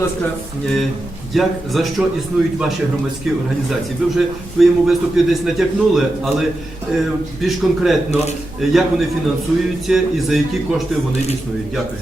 Будь ласка, е, як за що існують ваші громадські організації? Ви вже в своєму виступі десь натякнули, але е, більш конкретно, е, як вони фінансуються і за які кошти вони існують? Дякую.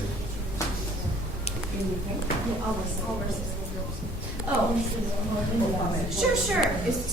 Sure, sure.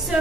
So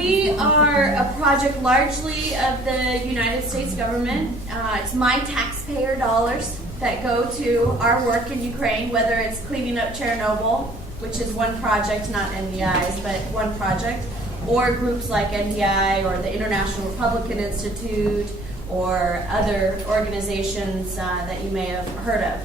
we are a project largely of the United States government. Uh, it's my taxpayer dollars that go to our work in Ukraine, whether it's cleaning up Chernobyl, which is one project, not NDI's, but one project, or groups like NDI or the International Republican Institute or other organizations uh, that you may have heard of.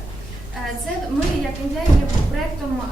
Е, Це ми, як індія, є проектом е,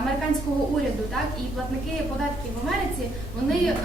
американського уряду, так і платники податків в Америці, вони е,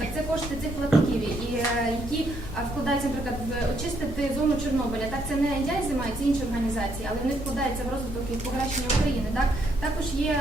так, це кошти цих платників, і е, які вкладаються, наприклад, в очистити зону Чорнобиля. Так це не індія займається інші організації, але вони вкладаються в розвиток і покращення України. Так також є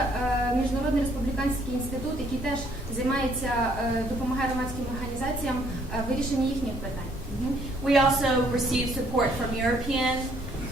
міжнародний республіканський інститут, який теж займається допомагає громадським організаціям вирішенні їхніх питань. We also receive support from European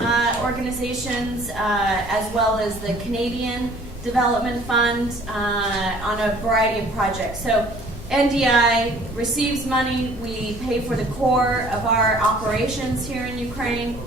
uh, organizations uh, as well as the Canadian Development Fund uh, on a variety of projects. So NDI receives money, we pay for the core of our operations here in Ukraine,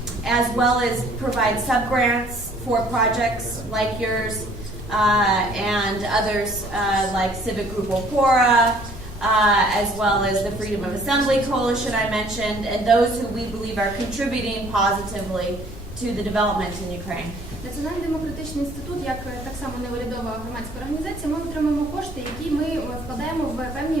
as well as provide subgrants for projects like yours uh, and others uh, like Civic Group Opora, uh, as well as the Freedom of Assembly Coalition I mentioned, and those who we believe are contributing positively to the development in Ukraine. Національний демократичний інститут, як е, так само неурядова громадська організація, ми отримуємо кошти, які ми е, вкладаємо в певні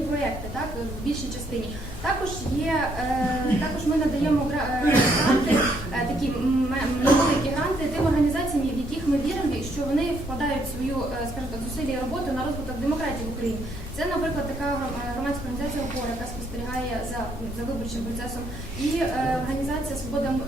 проекти, так в більшій частині. Також є е, також ми надаємо гра- е, гранти, е, такі невеликі гранти тим організаціям, ми віримо, що вони вкладають свою, е, скажімо так, зусилля і роботу на розвиток демократії в Україні. Це, наприклад, така е, громадська організація «Опора», яка спостерігає за, за виборчим процесом, і е, організація Свобода е,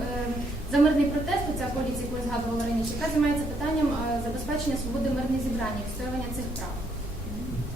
за мирний протест, ця коаліція, яку я згадувала раніше, яка займається питанням е, забезпечення свободи мирних зібрань, і відстоювання цих прав.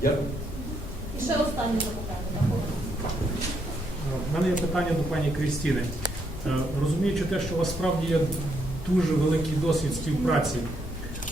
Дякую. І ще останнє запитання. У мене є питання до пані Крістіни. Розуміючи те, що у вас справді є дуже великий досвід співпраці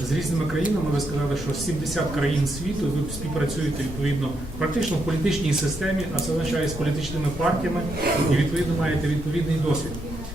з різними країнами, ви сказали, що 70 країн світу ви співпрацюєте відповідно практично в політичній системі, а це означає з політичними партіями, і відповідно маєте відповідний досвід.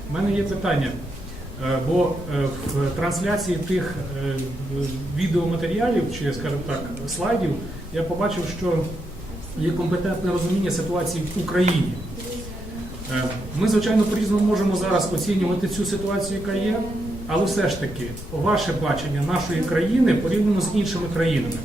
У мене є питання. е, Бо е, в трансляції тих е, відеоматеріалів, чи, скажімо так, слайдів, я побачив, що є компетентне розуміння ситуації в Україні. Е, Ми, звичайно, по-різному можемо зараз оцінювати цю ситуацію, яка є, але все ж таки, ваше бачення нашої країни порівняно з іншими країнами.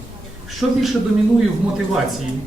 Що більше домінує в мотивації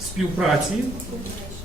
співпраці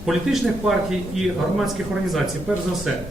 політичних партій і громадських організацій, перш за все?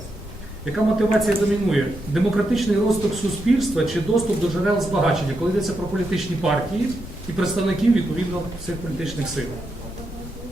Яка мотивація домінує? Демократичний розвиток суспільства чи доступ до джерел збагачення, коли йдеться про політичні партії і представників відповідно цих політичних сил?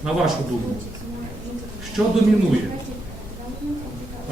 На вашу думку, що домінує?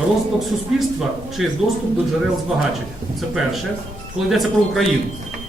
Розвиток суспільства чи доступ до джерел збагачення? Це перше, коли йдеться про Україну,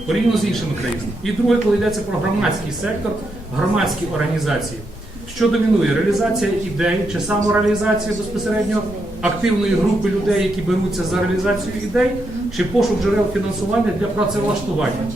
порівняно з іншими країнами. І друге, коли йдеться про громадський сектор, громадські організації. Що домінує? Реалізація ідей чи самореалізація безпосередньо активної групи людей, які беруться за реалізацію ідей, чи пошук джерел фінансування для працевлаштування?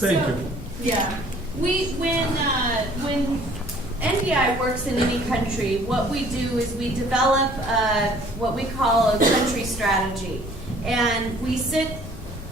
Thank you. Yeah, we when uh, when NDI works in any country, what we do is we develop uh, what we call a country strategy, and we sit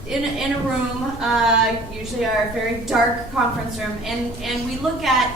in a, in a room, uh, usually our very dark conference room, and and we look at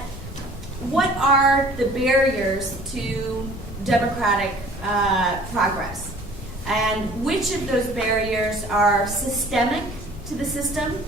what are the barriers to democratic uh, progress, and which of those barriers are systemic to the system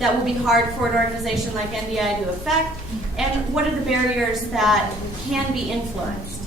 that will be hard for an organization like NDI to affect, and what are the barriers that can be influenced.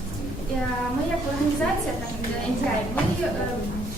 Е, Ми як організація, так ми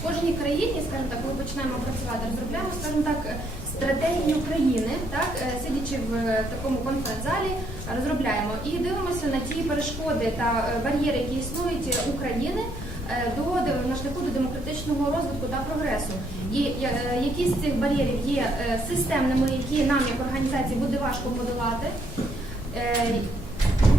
в кожній країні, скажімо так, коли починаємо працювати, розробляємо, скажімо так, стратегію країни, так, е, сидячи в е, такому конференц-залі, розробляємо і дивимося на ті перешкоди та бар'єри, які існують у е, до на шляху до демократичного розвитку та прогресу. І е, які з цих бар'єрів є е, системними, які нам як організації буде важко подолати.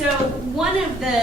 So one of the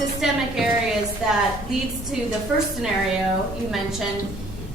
systemic areas that leads to the first scenario you mentioned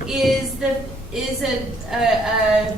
is the is a, a, a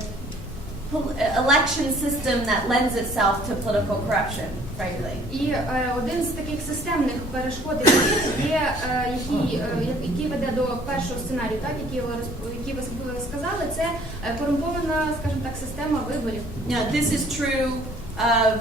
election system that lends itself to political corruption, frankly. І е, один з таких системних перешкод, який є, е, який, е, я- який веде до першого сценарію, так який ви розп- який ви с- сказали, це е, корумпована, скажімо так, система виборів. Now, this is true of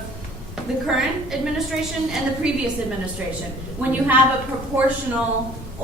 the current administration and the previous administration. When you have a proportional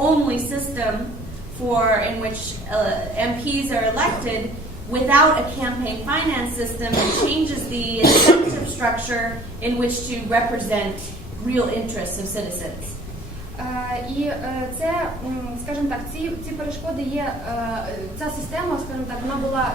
only system for in which uh, MPs are elected without a campaign finance system, it changes the incentive structure in which to represent real interests of citizens. Е, І е, це, м, скажімо так, ці, ці перешкоди є, е, ця система, скажімо так, вона була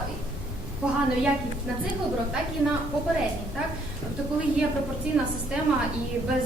поганою як і на цих виборах, так і на попередніх. Так? Тобто, коли є пропорційна система і без,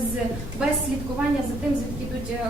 без слідкування за тим, звідки йдуть е,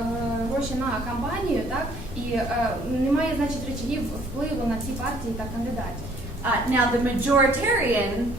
гроші на кампанію, так, і е, немає, значить, речагів впливу на ці партії та кандидатів. Uh, now, the majoritarian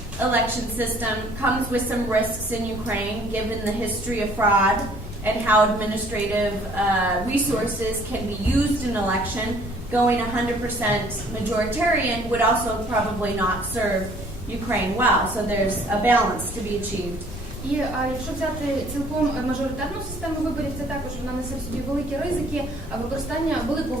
election system comes with some risks in Ukraine, given the history of fraud and how administrative uh, resources can be used in election. Going 100% majoritarian would also probably not serve Ukraine well. So there's a balance to be achieved. І а, якщо взяти цілком мажоритарну систему виборів, це також вона несе в собі великі ризики а, використання великого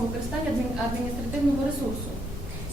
використання адмін- адміністративного ресурсу.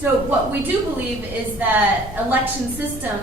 So what we do believe is that election system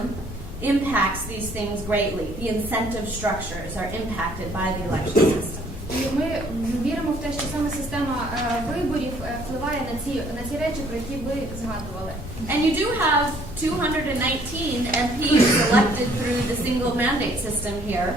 impacts these things greatly. The incentive structures are impacted by the election system. І ми віримо в те, що саме система е, виборів е, впливає на ці на ці речі, про які ви згадували. And you do have 219 MPs elected through the single mandate system here.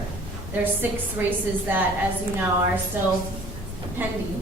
There's six races that, as you know, are still pending.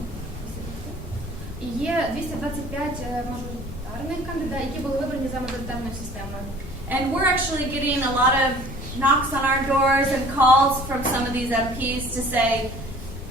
І є 225 е, мажоритарних кандидатів, які були вибрані за мажоритарною системою. And we're actually getting a lot of knocks on our doors and calls from some of these MPs to say,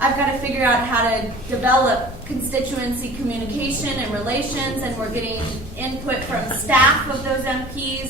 I've got to figure out how to develop constituency communication and relations, and we're getting input from staff of those MPs.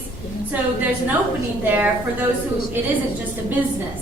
So there's an opening there for those who it isn't just a business.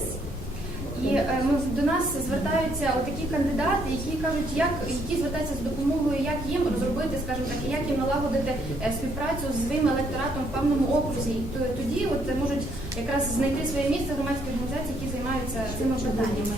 І е, ми до нас звертаються такі кандидати, які кажуть, як які звертаються з допомогою, як їм розробити, скажімо так, як їм налагодити е, співпрацю з своїм електоратом в певному окрузі. І то- тоді от можуть якраз знайти своє місце громадські організації, які займаються цими питаннями.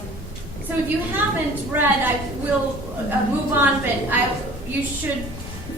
So if you haven't read, I will uh, move on, but I, you should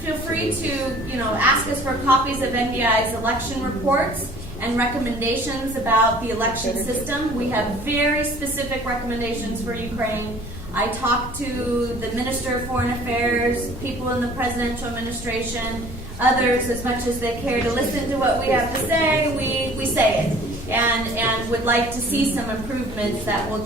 feel free to, you know, ask us for copies of NDI's election reports and recommendations about the election system. We have very specific recommendations for Ukraine. I talked to the Minister of Foreign Affairs, people in the presidential administration, others as much as they care to listen to what we have to say, we, we say it. And, and would like to see some improvements that will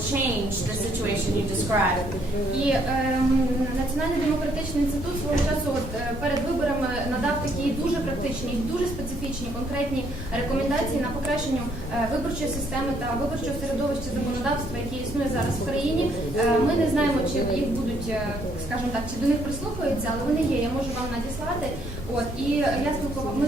change the situation you described. І ем, Національний демократичний інститут свого часу е, перед виборами надав такі дуже практичні, дуже специфічні, конкретні рекомендації на покращенню е, виборчої системи та виборчого середовища законодавства, яке існує зараз в країні. Е, Ми не знаємо, чи їх будуть, е, скажімо так, чи до них прислухаються, але вони є. Я можу вам надіслати. От і я спілкував, ми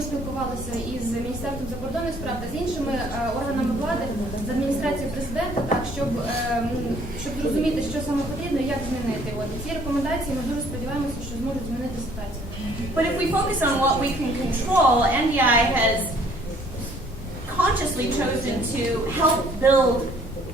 спілкувалися із міністерством закордонних справ та з іншими е, органами влади, з адміністрацією президента, так щоб, ем, щоб зрозуміти, що саме потрібно, і як змінити. От і ці рекомендації ми дуже сподіваємося, що зможуть змінити ситуацію. But if we focus on what we can control, NDI has consciously chosen to help build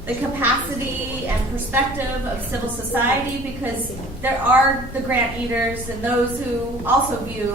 the capacity and perspective of civil society because there are the grant eaters and those who also view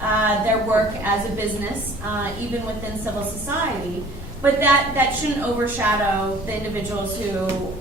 uh, their work as a business, uh, even within civil society. But that, that shouldn't overshadow the individuals who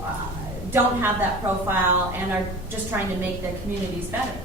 uh, don't have that profile and are just trying to make their communities better.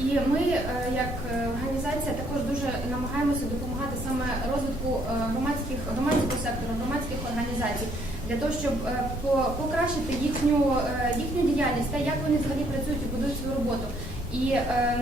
І ми, е, як е, організація, також дуже намагаємося допомагати саме розвитку е, громадських громадського сектору, громадських організацій для того, щоб по- покращити їхню їхню діяльність та як вони взагалі працюють і будують свою роботу. І е,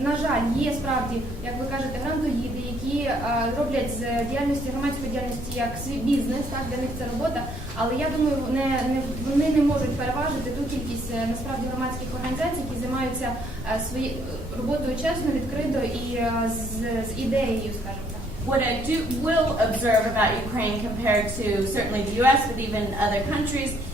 на жаль, є справді, як ви кажете, грантоїди, які е, роблять з діяльності громадської діяльності як свій бізнес, так для них це робота. Але я думаю, не, не вони не можуть переважити ту кількість е, насправді громадських організацій, які займаються е, свої роботою чесно, відкрито і е, з, з ідеєю, скажімо так. What I do will observe about Ukraine compared to certainly the U.S., but even other countries,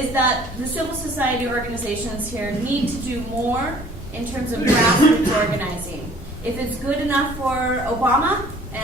is that the civil society organizations here need to do more in terms of grassroots organizing. If it's good enough for Obama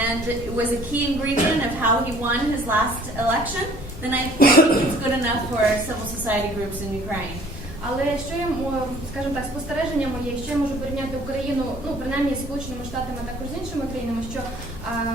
and it was a key ingredient of how he won his last election, then I think it's good enough for civil society groups in Ukraine. Але що я мо- скажімо так, спостереження моє, що я можу порівняти Україну, ну принаймні Сполученими Штатами, також з іншими країнами, що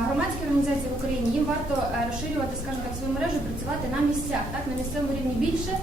громадські організації в Україні їм варто е, розширювати, скажімо так, свою мережу, працювати на місцях, так на місцевому рівні більше.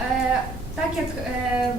Е, так як е,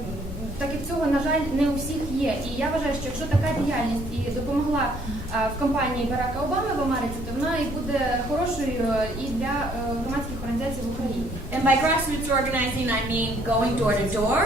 так як цього на жаль не у всіх є, і я вважаю, що якщо така діяльність і допомогла е, в кампанії Барака Обами в Америці, то вона і буде хорошою і для е, громадських організацій в Україні. And by grassroots organizing, I mean going door to door,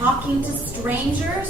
talking to strangers,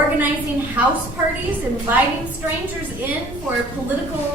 organizing house parties, inviting strangers in for political,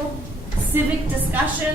civic discussion,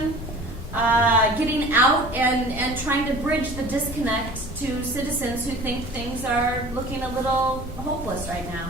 uh, getting out and, and trying to bridge the disconnect to citizens who think things are looking a little hopeless right now.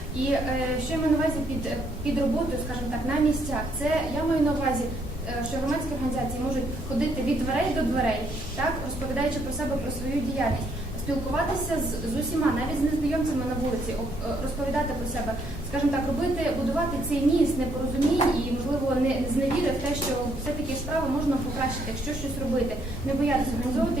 І е, що я маю на увазі під, під роботою, скажімо так, на місцях, це я маю на увазі, е, що громадські організації можуть ходити від дверей до дверей, так розповідаючи про себе про свою діяльність, спілкуватися з, з усіма, навіть з незнайомцями на вулиці, е, розповідати про себе, скажімо так, робити, будувати цей міст непорозумінь і, можливо, не не зневіри в те, що все-таки справи можна покращити, якщо щось робити, не боятися організовувати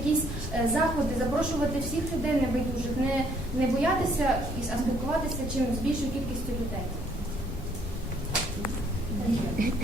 якісь е, заходи, запрошувати всіх людей небайдужих, не, не боятися, і- спілкуватися чим з більшою кількістю людей.